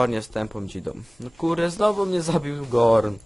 Gorn jest tępą dzidą. No kurde, znowu mnie zabił Gorn.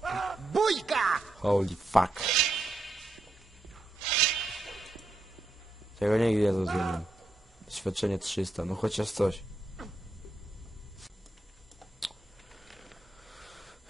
Bójka! Holy fuck. Tego nigdy nie zrozumiem. Doświadczenie 300, no chociaż coś.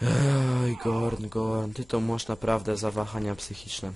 Ej, Gorn, Gorn, ty to masz naprawdę zawahania psychiczne.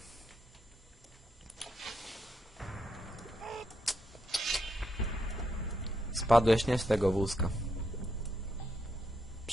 Spadłeś nie z tego wózka.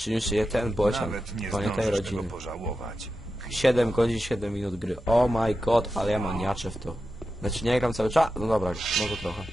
Przyniósł je ten bocian, Nawet nie tej zdążysz rodziny. tego pożałować. 7 godzin, 7 minut gry. Oh my god, ale ja maniaczę w to. Znaczy nie gram cały czas? No dobra, może trochę.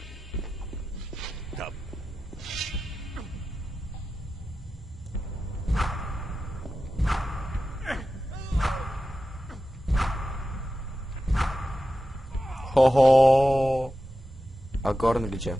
Ho ho. A Gorn gdzie?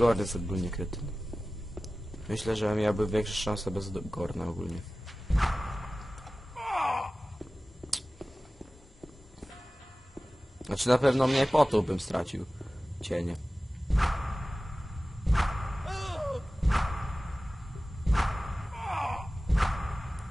Gorn jest ogólnie kretyn. Myślę, że miałby większe szanse bez Gorna ogólnie. Znaczy na pewno mniej potu bym stracił. Cienie.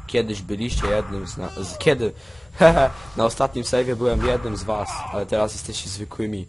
Kiedyś byliście jednym z nas. Kiedy? Na ostatnim save byłem jednym z was, ale teraz jesteście zwykłymi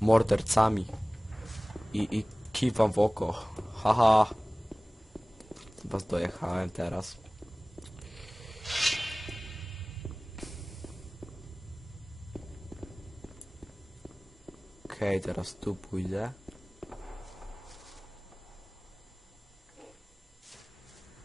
mordercami. I, i kiwam w oko. Haha. Was dojechałem teraz. Okej, teraz tu pójdę.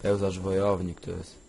Pełzacz wojownik to jest.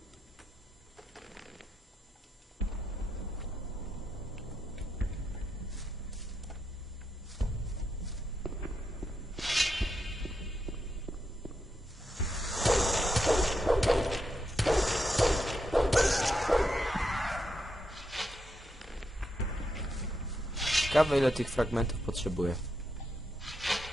Ciekawe ile tych fragmentów potrzebuję.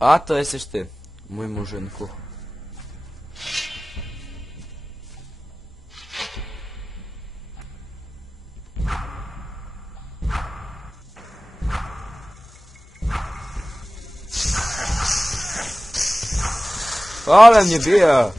A to jesteś ty, mój murzynku. Ale mnie bije!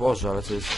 Boże, ale to jest...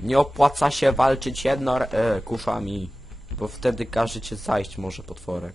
Nie opłaca się walczyć jedno e, kuszami, bo wtedy każe cię zajść może potworek.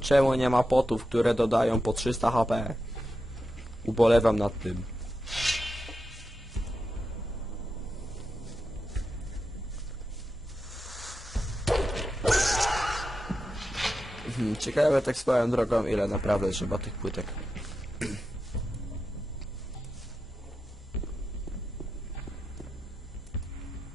Czemu nie ma potów, które dodają po 300 HP? Ubolewam nad tym. Hmm, Ciekawe tak swoją drogą, ile naprawdę trzeba tych płytek.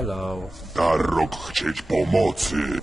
Hello. Tarrok chcieć pomocy.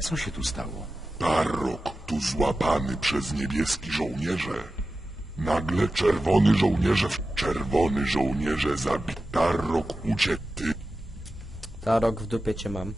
Co się tu stało? Tarrok tu złapany przez niebieski żołnierze. Nagle czerwony żołnierze, czerwony żołnierze zabi. Tarrok uciekł. Ty, Tarok w dupie cię mam.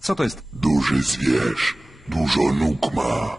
Co to jest? duży zwierz, dużo nóg ma.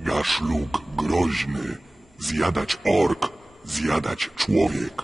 Gaszluk groźny, zjadać ork, zjadać człowiek.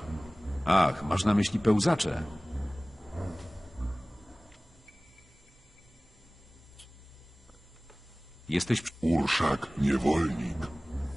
Ach, masz na myśli pełzacze. Jesteś... przy- Urszak niewolnik.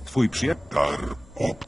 Twój przyjaciel... Tar, op,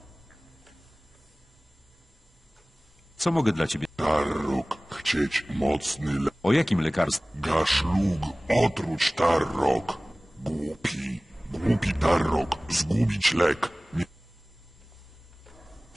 Co mogę dla ciebie... Tarrok chcieć mocny le... O jakim lekarstwie? Gaszlug, otruć Tarrok. Głupi, głupi Tarrok, zgubić lek.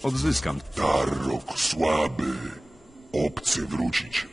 Odzyskam. Tarrok słaby, obcy wrócić.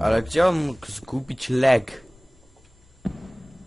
Ale gdzie on mógł zgubić leg?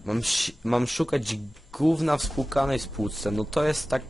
Mam, si- mam szukać gówna w spłukanej spłuczce. No to jest tak...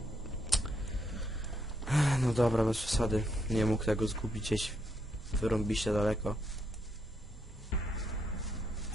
No dobra, bez przesady. Nie mógł tego zgubić gdzieś wyrąbiście daleko.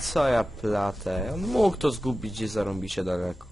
Co ja platę? On mógł to zgubić gdzieś zarąbiście daleko.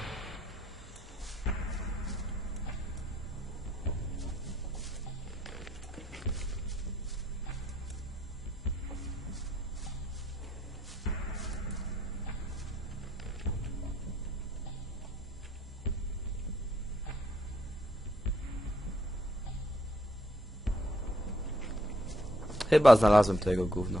Chyba znalazłem to jego gówno.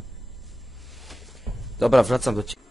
Dobra, wracam do ciebie.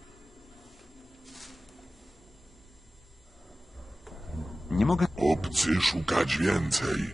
Nie mogę... Obcy szukać więcej.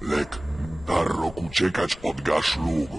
Lek, Tarrok uciekać od gaszlug.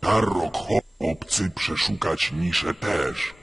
Tarrok obcy przeszukać nisze też.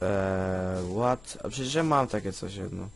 Eee, what? A przecież ja mam takie coś jedno.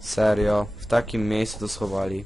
Serio? W takim miejscu to schowali.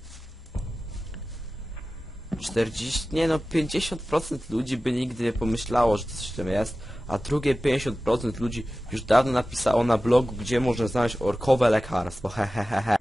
40, nie no, 50% ludzi by nigdy nie pomyślało, że coś tam jest, a drugie 50% ludzi już dawno napisało na blogu, gdzie można znaleźć orkowe lekarstwo, hehehehe.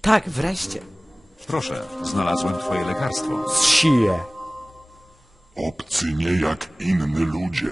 Tak, wreszcie! Proszę, znalazłem twoje lekarstwo. Zsije! Obcy nie jak inni ludzie.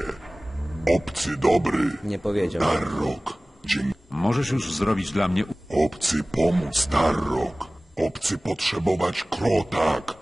Obcy dobry. Nie powiedział. Tarrok. Dzień Możesz już zrobić dla mnie... Obcy pomóc Tarrok. Obcy potrzebować Krotak,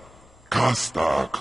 Kastak,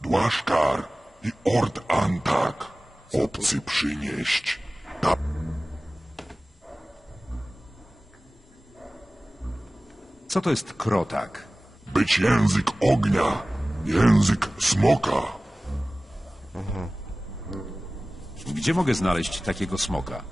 Dłaszkar i Ord Antak. Obcy przynieść. Ta Co to jest krotak? być język ognia, język smoka. Gdzie mogę znaleźć takiego smoka?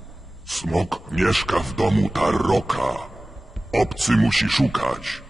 Smok mieszka w domu Tarroka. Obcy musi szukać.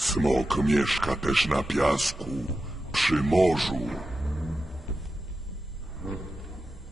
Smok mieszka też na piasku, przy morzu.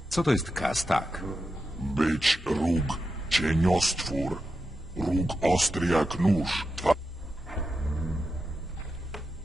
Co to jest kastak? Być róg cieniostwór. Róg ostry jak nóż. Twa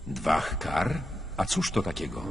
Dwachkar? A cóż to takiego?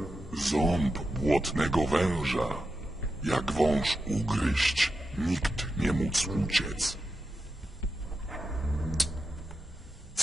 ząb błotnego węża. Jak wąż ugryźć, nikt nie móc uciec.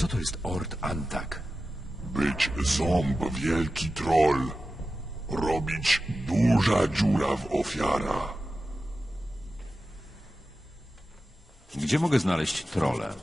Co to jest Ord Antak? Być ząb wielki troll. Robić duża dziura w ofiara. Gdzie mogę znaleźć trole?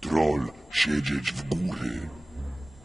Troll siedzieć w góry.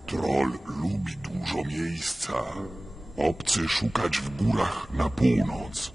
Troll lubi dużo miejsca. Obcy szukać w górach na północ.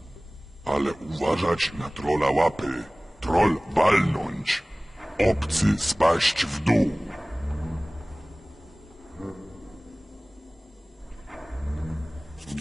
Ale uważać na trola łapy. Troll walnąć. Obcy spaść w dół.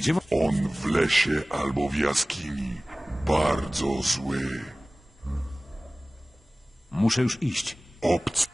Gdzie. On w lesie albo w jaskini. Bardzo zły. Muszę już iść. Obcy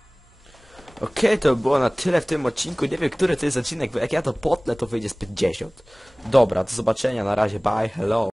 Okej, to było na tyle w tym odcinku. Nie wiem, który to jest odcinek, bo jak ja to potnę, to wyjdzie z 50. Dobra, do zobaczenia, na razie, bye, hello.